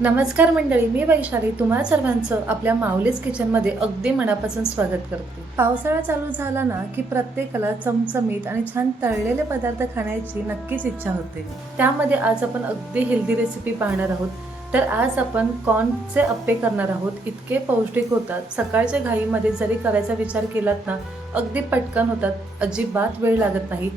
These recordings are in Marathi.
नमस्कार मंडळी मी वैशाली. तुम्हा सर्वांचं आपल्या माऊलीस किचनमध्ये अगदी मनापासून स्वागत करते. पावसाळा चालू झाला ना की प्रत्येकाला चमचमीत आणि छान तळलेले पदार्थ खाण्याची नक्कीच इच्छा होते. त्यामध्ये आज आपण अगदी हेल्दी रेसिपी पाहणार आहोत. तर आज आपण कॉर्नचे अप्पे करणार आहोत. इतके पौष्टिक होतात. सकाळच्या घाईमध्ये जरी करायचा विचार केलात ना अगदी पटकन होतात. अजिबात वेळ लागत नाही.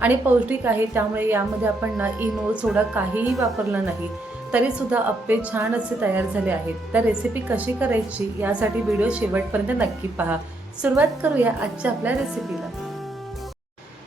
आणि पौष्टिक आहे त्यामुळे यामध्ये आपण ना इनो सोडा काहीही वापरला नाही. तरी सुद्धा अप्पे छान असे तयार झाले आहेत. तर रेसिपी कशी करायची यासाठी व्हिडिओ शेवटपर्यंत नक्की पहा. सुरुवात करूया आजच्या आपल्या रेसिपीला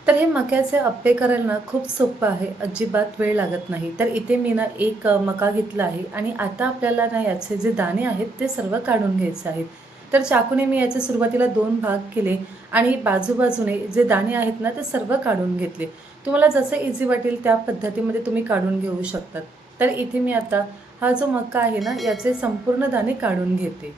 तर हे मक्याचे अप्पे करायला ना खूप सोपं आहे. अजिबात वेळ लागत नाही. तर इथे मी ना एक मका घेतला आहे आणि आता आपल्याला ना याचे जे दाणे आहेत ते सर्व काढून घ्यायचे आहेत. तर चाकूने मी याचे सुरुवातीला दोन भाग केले आणि बाजूबाजूने जे दाणे आहेत ना ते सर्व काढून घेतले. तुम्हाला जसं इझी वाटेल त्या पद्धतीमध्ये तुम्ही काढून घेऊ शकतात. तर इथे मी आता हा जो मका आहे ना याचे संपूर्ण दाणे काढून घेते.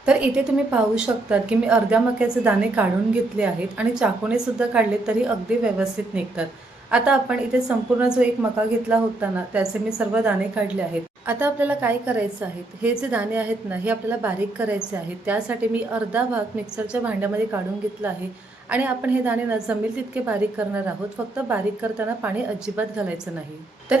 तर इथे तुम्ही पाहू शकतात की मी अर्ध्या मक्याचे दाणे काढून घेतले आहेत आणि चाकूने सुद्धा काढले तरी अगदी व्यवस्थित निघतात. आता आपण इथे संपूर्ण जो एक मका घेतला होता ना त्याचे मी सर्व दाणे काढले आहेत. आता आपल्याला काय करायचं आहे? हे जे दाणे आहेत ना हे आपल्याला बारीक करायचे आहेत. त्यासाठी मी अर्धा भाग मिक्सरच्या भांड्यामध्ये काढून घेतला आहे. आणि आपण हे दाणे ना जमेल तितके बारीक करणार आहोत फक्त बारीक करताना पाणी अजिबात घालायचं नाही. तर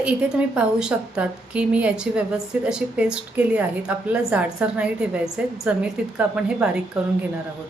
इथे तुम्ही पाहू शकतात की मी याची व्यवस्थित अशी पेस्ट केली आहेत आपल्याला जाडसर नाही ठेवायचे जमेल तितकं आपण हे बारीक करून घेणार आहोत.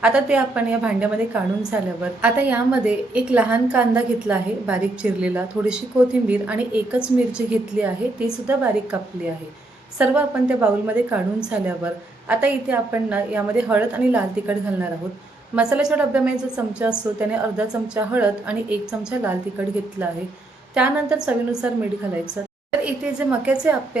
आता ते आपण या भांड्यामध्ये काढून झाल्यावर आता यामध्ये एक लहान कांदा घेतला आहे बारीक चिरलेला थोडीशी कोथिंबीर आणि एकच मिरची घेतली आहे ती सुद्धा बारीक कापली आहे. सर्व आपण त्या बाउलमध्ये काढून झाल्यावर आता इथे आपण ना यामध्ये हळद आणि लाल तिखट घालणार आहोत. मसाल्याच्या डब्यामध्ये जो चमचा असतो त्याने अर्धा चमचा हळद आणि एक चमचा लाल तिखट घेतला आहे. त्यानंतर चवीनुसार मीठ घालायचं. तर इथे जे मक्याचे आप्पे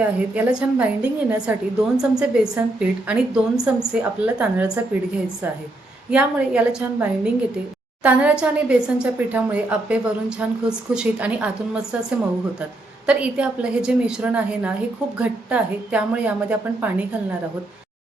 आहेत याला छान बाइंडिंग येण्यासाठी दोन चमचे बेसन पीठ आणि दोन चमचे आपल्याला तांदळाचं पीठ घ्यायचं आहे. यामुळे याला छान बाइंडिंग येते. तांदळाच्या आणि बेसनच्या पिठामुळे आप्पे वरून छान खुसखुशीत आणि आतून मस्त असे मऊ होतात. तर इथे आपलं हे जे मिश्रण आहे ना हे खूप घट्ट आहे. त्यामुळे यामध्ये आपण पाणी घालणार आहोत.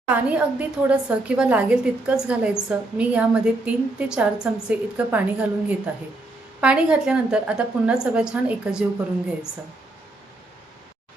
पाणी अगदी थोडंसं किंवा लागेल तितकंच घालायचं. मी यामध्ये तीन ते चार चमचे इतकं पाणी घालून घेत आहे. पाणी घातल्यानंतर आता पुन्हा सगळं छान एकजीव करून घ्यायचं.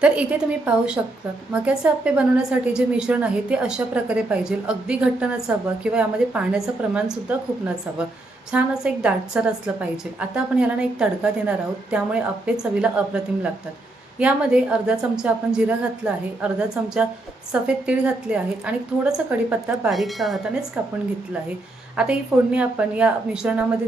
तर इथे तुम्ही पाहू शकता मक्याचे आप्पे बनवण्यासाठी जे मिश्रण आहे ते अशा प्रकारे पाहिजे. अगदी घट्ट नसावं किंवा यामध्ये पाण्याचं प्रमाण सुद्धा खूप नसावं. छान असं एक दाटसर असलं पाहिजे. आता आपण ह्याला ना एक तडका देणार आहोत. त्यामुळे आप्पे चवीला अप्रतिम लागतात. यामध्ये अर्धा चमचा आपण जिरा घातला आहे अर्धा चमचा सफेद तीळ घातले आहेत आणि थोडंसं कढीपत्ता बारीक का हातानेच कापून घेतला आहे. आता ही फोडणी आपण या मिश्रणामध्ये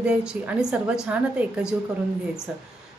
द्यायची आणि सर्व छान आता एकजीव करून घ्यायचं.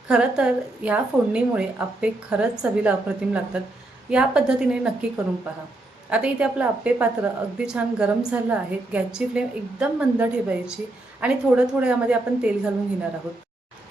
खरं तर या फोडणीमुळे आप्पे खरंच चवीला अप्रतिम लागतात. या पद्धतीने नक्की करून पहा. आता इथे आपलं आप्पे पात्र अगदी छान गरम झालं आहे. गॅसची फ्लेम एकदम मंद ठेवायची आणि थोडं थोडं यामध्ये आपण तेल घालून घेणार आहोत.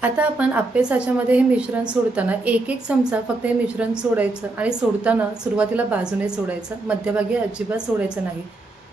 आता आपण आप्पे साच्यामध्ये हे मिश्रण सोडताना एक एक चमचा फक्त हे मिश्रण सोडायचं आणि सोडताना सुरुवातीला बाजूने सोडायचं. मध्यभागी अजिबात सोडायचं नाही.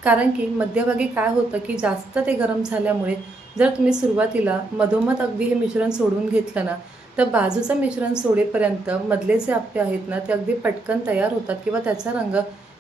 कारण की मध्यभागी काय होतं की जास्त ते गरम झाल्यामुळे जर तुम्ही सुरुवातीला मधोमध अगदी हे मिश्रण सोडून घेतलं ना तर बाजूचं मिश्रण सोडेपर्यंत मधले जे आप्पे आहेत ना ते अगदी पटकन तयार होतात किंवा त्याचा रंग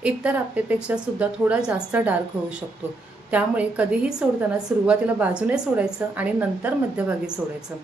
इतर आप्पेपेक्षा सुद्धा थोडा जास्त डार्क होऊ शकतो. त्यामुळे कधीही सोडताना सुरुवातीला बाजूने सोडायचं आणि नंतर मध्यभागी सोडायचं.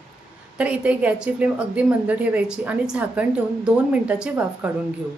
तर इथे गॅसची फ्लेम अगदी मंद ठेवायची आणि झाकण ठेवून दोन मिनटाची वाफ काढून घेऊ.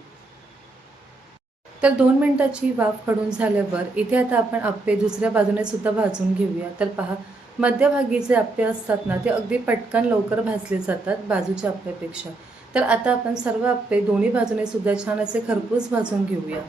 तर दोन मिनटाची वाफ काढून झाल्यावर इथे आता आपण आप्पे दुसऱ्या बाजूने सुद्धा भाजून घेऊया. तर पहा मध्यभागी जे आप्पे असतात ना ते अगदी पटकन लवकर भाजले जातात बाजूच्या आप्प्यापेक्षा. तर आता आपण सर्व आप्पे दोन्ही बाजूने सुद्धा छान असे खरपूस भाजून घेऊया.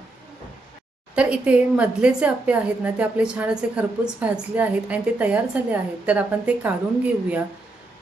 तर इथे मधले जे आप्पे आहेत ना ते आपले छान असे खरपूस भाजले आहेत आणि ते तयार झाले आहेत. तर आपण ते काढून घेऊया.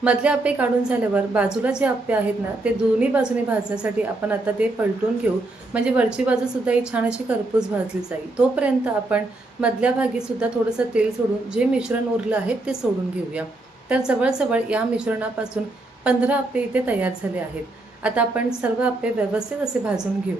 मधले आप्पे काढून झाल्यावर बाजूला जे आप्पे आहेत ना ते दोन्ही बाजूने भाजण्यासाठी आपण आता ते पलटून घेऊ. म्हणजे वरची बाजूसुद्धा ही छान अशी करपूस भाजली जाईल. तोपर्यंत आपण मधल्या भागीसुद्धा थोडंसं तेल सोडून जे मिश्रण उरलं आहे ते सोडून घेऊया. तर जवळजवळ या मिश्रणापासून पंधरा आप्पे इथे तयार झाले आहेत. आता आपण सर्व आप्पे व्यवस्थित असे भाजून घेऊ.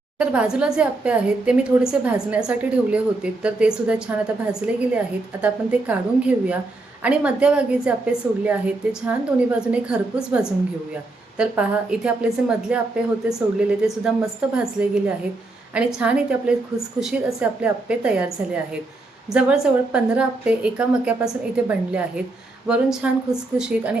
तर बाजूला जे आप्पे आहेत ते मी थोडेसे भाजण्यासाठी ठेवले होते तर ते सुद्धा छान आता भाजले गेले आहेत. आता आपण ते काढून घेऊया. आणि मध्यभागी जे आप्पे सोडले आहेत ते छान दोन्ही बाजूने खरपूस भाजून घेऊया. तर पहा इथे आपले जे मधले आप्पे होते सोडलेले ते सुद्धा मस्त भाजले गेले आहेत आणि छान इथे आपले खुसखुशीत असे आपले आप्पे तयार झाले आहेत. जवळजवळ पंधरा आप्पे एका मक्यापासून इथे बनले आहेत. वरून छान खुसखुशीत आणि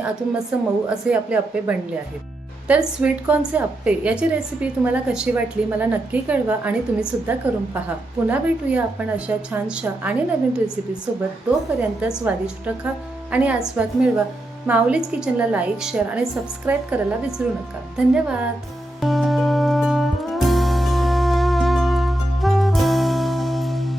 आतून मस्त मऊ असे आपले आप्पे बनले आहेत. तर स्वीटकॉर्नचे अप्पे याची रेसिपी तुम्हाला कशी वाटली मला नक्की कळवा आणि तुम्ही सुद्धा करून पहा. पुन्हा भेटूया आपण अशा छानशा आणि नवीन रेसिपीसोबत तोपर्यंत स्वादिष्ट खा आणि आस्वाद मिळवा. माऊलीच किचनला लाईक शेअर आणि सबस्क्राईब करायला विसरू नका. धन्यवाद.